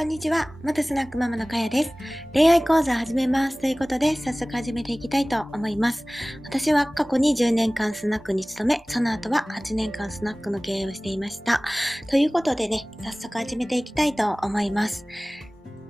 こんにちは。元スナックママのかやです。恋愛講座始めます。ということで、早速始めていきたいと思います。私は過去に10年間スナックに勤め、その後は8年間スナックの経営をしていました。ということでね、早速始めていきたいと思います。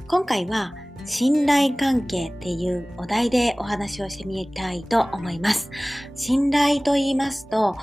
今回は、信頼関係っていうお題でお話をしてみたいと思います。信頼と言いますと、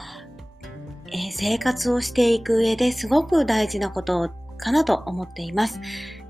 えー、生活をしていく上ですごく大事なことかなと思っています。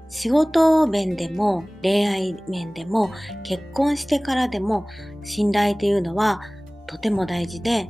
仕事面でも恋愛面でも結婚してからでも信頼というのはとても大事で、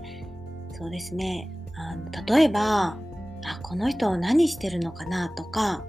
そうですね。あの例えばあ、この人何してるのかなとか、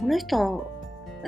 この人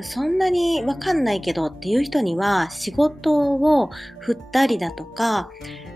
そんなにわかんないけどっていう人には仕事を振ったりだとか、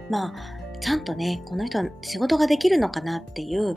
まあ、ちゃんとね、この人仕事ができるのかなっていう、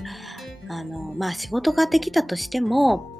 あの、まあ仕事ができたとしても、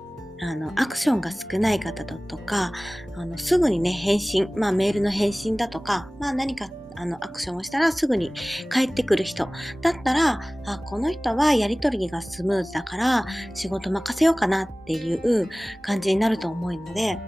あの、アクションが少ない方だとか、あの、すぐにね、返信、まあメールの返信だとか、まあ何かあの、アクションをしたらすぐに帰ってくる人だったら、あ、この人はやりとりがスムーズだから仕事任せようかなっていう感じになると思うので、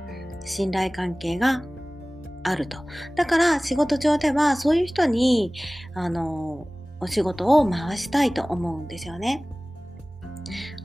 信頼関係があると。だから仕事上ではそういう人に、あの、お仕事を回したいと思うんですよね。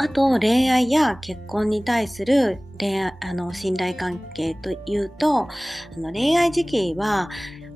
あと、恋愛や結婚に対する恋愛、あの、信頼関係というと、あの恋愛時期は、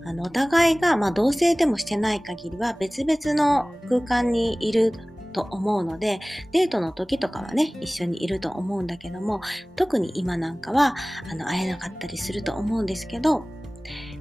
あの、お互いが、まあ、同性でもしてない限りは別々の空間にいると思うので、デートの時とかはね、一緒にいると思うんだけども、特に今なんかは、あの、会えなかったりすると思うんですけど、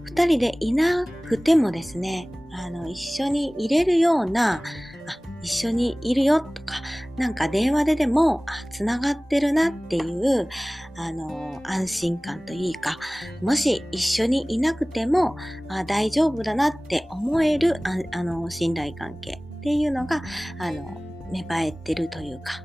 二人でいなくてもですね、あの、一緒にいれるような、あ、一緒にいるよと、なんか電話ででも、あ、つながってるなっていう、あの、安心感といいか、もし一緒にいなくても、あ大丈夫だなって思える、ああの、信頼関係っていうのが、あの、芽生えてるというか、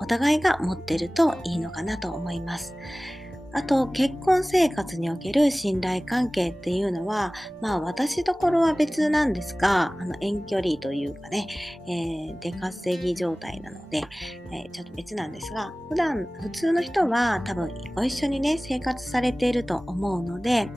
お互いが持ってるといいのかなと思います。あと、結婚生活における信頼関係っていうのは、まあ私ところは別なんですが、あの遠距離というかね、えー、出稼ぎ状態なので、えー、ちょっと別なんですが、普段普通の人は多分ご一緒にね、生活されていると思うので、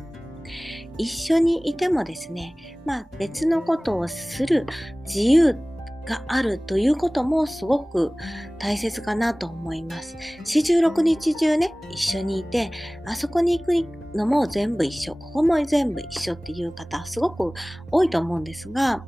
一緒にいてもですね、まあ別のことをする自由があるということもすごく大切かなと思います。四十六日中ね、一緒にいて、あそこに行くのも全部一緒、ここも全部一緒っていう方、すごく多いと思うんですが、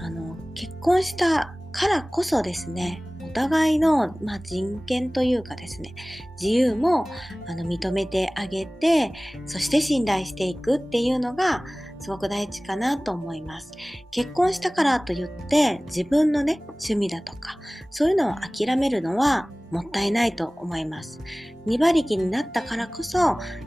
あの、結婚したからこそですね、互いの、まあ、人権というかですね、自由もあの認めてあげて、そして信頼していくっていうのがすごく大事かなと思います。結婚したからといって自分のね、趣味だとか、そういうのを諦めるのはもったいないと思います。2馬力になったからこそ、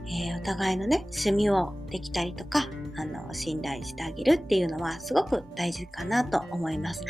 えー、お互いのね、趣味をできたりとか、あの、信頼してあげるっていうのはすごく大事かなと思います。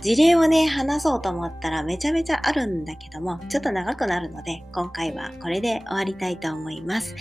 事例をね、話そうと思ったらめちゃめちゃあるんだけども、ちょっと長くなるので、今回はこれで終わりたいと思います。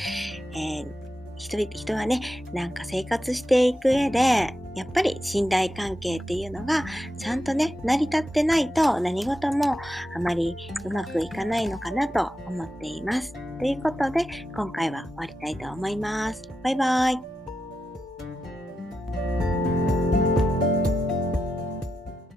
えー人人はね、なんか生活していく上で、やっぱり信頼関係っていうのが、ちゃんとね、成り立ってないと何事もあまりうまくいかないのかなと思っています。ということで、今回は終わりたいと思います。バイバイ。